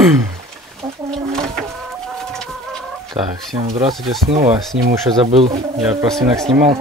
Так, всем здравствуйте снова. Сниму еще забыл, я про свинок снимал.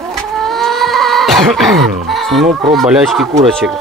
Сниму про болячки курочек.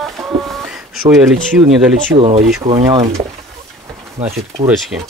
Что я лечил, не долечил, он водичку поменял им. Значит, курочки.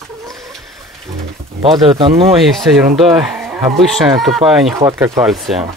Падают на ноги, вся ерунда. Обычная тупая нехватка кальция.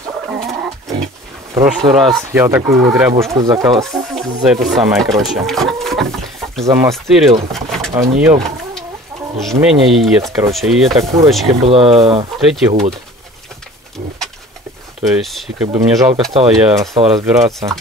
В прошлый раз я вот такую вот рябушку закол... за это самое, короче, замастырил, а у нее жменя яиц, короче. И эта курочка была третий год. То есть, как бы мне жалко стало, я стал разбираться.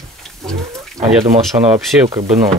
А я думал, что она вообще, как бы, ну...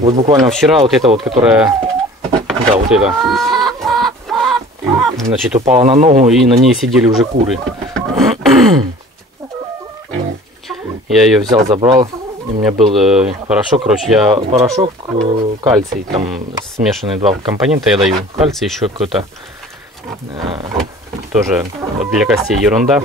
Вот буквально вчера вот эта вот, которая... Да, вот эта. Значит, упала на ногу, и на ней сидели уже куры. Я ее взял, забрал. У меня был э, порошок, короче, я порошок, э, кальций, там смешанные два компонента я даю. Кальций, еще какой-то, э, тоже для костей ерунда.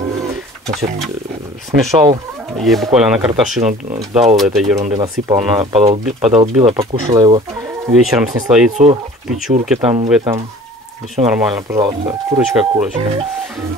Значит, смешал, ей буквально на картошину дал этой ерунды, насыпал, она подолби, подолбила, покушала его. Вечером снесла яйцо в печурке там в этом. И все нормально, пожалуйста. Курочка, курочка.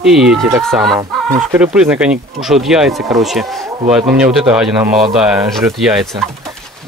И эти так само. Значит, первый признак, они кушают яйца, короче. Бывает, но мне вот эта гадина молодая жрет яйца.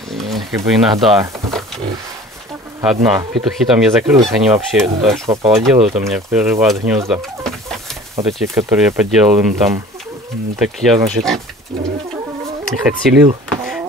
И, как бы иногда одна. Петухи там я закрыл их, они вообще туда швапала делают, у меня прерывают гнезда. Вот эти, которые я поделал им там. Так я, значит, их отселил.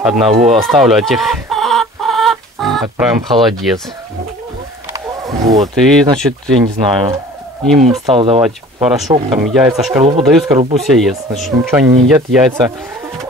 Одного оставлю, а тех отправим в холодец. Вот, и, значит, я не знаю, им стал давать порошок, там, яйца, шкарлупу, дают шкарлупу с яиц. Значит, ничего они не едят, яйца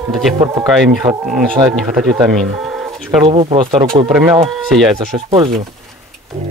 до тех пор, пока им не хват... начинает не хватать витамин. Шкарлупу просто рукой промял, все яйца, что использую,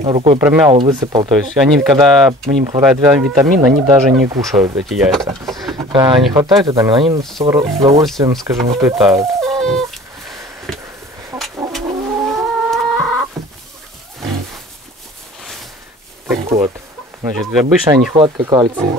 рукой промял, высыпал. То есть они, когда им хватает витамина, они даже не кушают эти яйца. Когда не хватает витамина, они с удовольствием, скажем, уплетают. Так вот, значит, обычная нехватка кальция.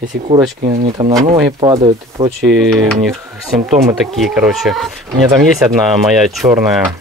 Если курочки они там на ноги падают и прочие у них симптомы такие, короче. У меня там есть одна моя черная,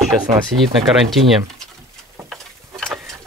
сейчас она сидит на карантине.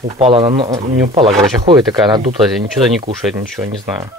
Упала на не упала, короче, ходит такая надутая, ничего не кушает, ничего, не знаю.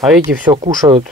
А эти все кушают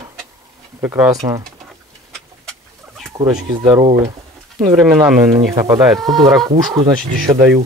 прекрасно. Курочки здоровые. Ну, временами на них нападает. Купил ракушку, значит, еще даю.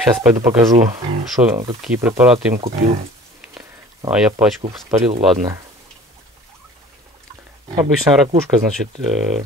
Сейчас пойду покажу, что, какие препараты им купил. А я пачку спалил, ладно. Обычная ракушка, значит, э,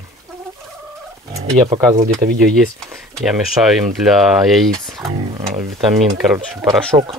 я показывал где-то видео есть. Я мешаю им для яиц э, витамин, короче, порошок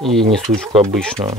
и несучку обычную.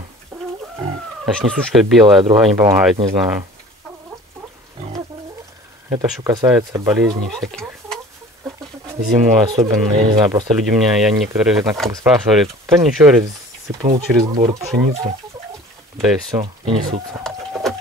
Значит, несучка белая, другая не помогает, не знаю. Это что касается болезней всяких зимой особенно, я не знаю, просто люди меня, я некоторые знакомых спрашивали, да ничего, говорит, сыпнул через борт пшеницу, да и все, и несутся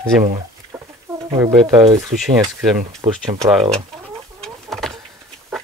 зимой. Ну, как бы это исключение, скажем, больше, чем правило.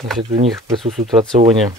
Значит, у них присутствует в рационе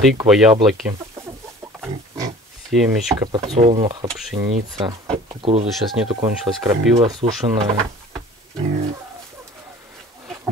тыква, яблоки, семечка, подсолнуха, пшеница. Кукурузы сейчас нету, кончилась крапива сушеная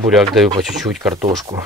буряк даю по чуть-чуть, картошку.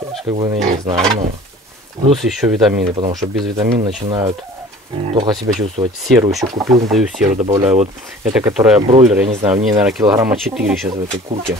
То есть, как бы, ну, я не знаю, ну. Плюс еще витамины, потому что без витамин начинают плохо себя чувствовать. Серу еще купил, даю серу, добавляю. Вот это, которая бройлер, я не знаю, в ней, наверное, килограмма 4 сейчас в этой курке.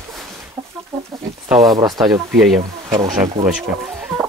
Стала обрастать вот перьям, хорошая курочка.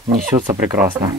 Несется прекрасно.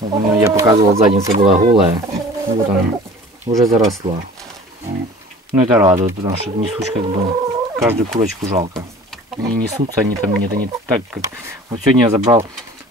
Ну, я показывал, задница была голая. Вот она, уже заросла. Ну это радует, потому что несуч как бы каждую курочку жалко не несутся они там нет, они так как вот сегодня я забрал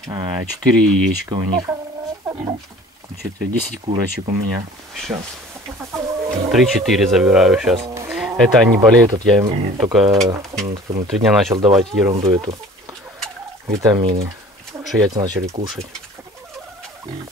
а, 4 яичка у них. Значит, 10 курочек у меня. Сейчас 3-4 забираю сейчас это они болеют вот я им только ну, три дня начал давать ерунду эту. Витамины. Что яйца начали кушать.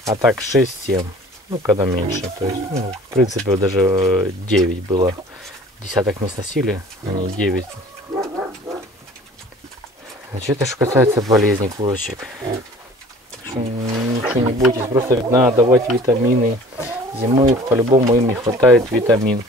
А так 6-7 ну когда меньше. То есть ну, в принципе даже 9 было. Десяток не сносили они 9 Значит, это что касается болезней курочек. ничего не бойтесь, просто надо давать витамины. Зимой по-любому им не хватает витамин.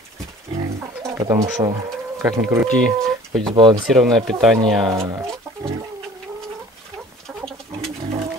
Потому что, как ни крути, хоть сбалансированное питание,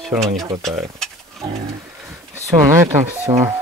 все равно не хватает. Все, на этом все.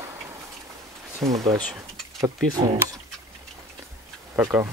Всем удачи. Подписываемся. Пока.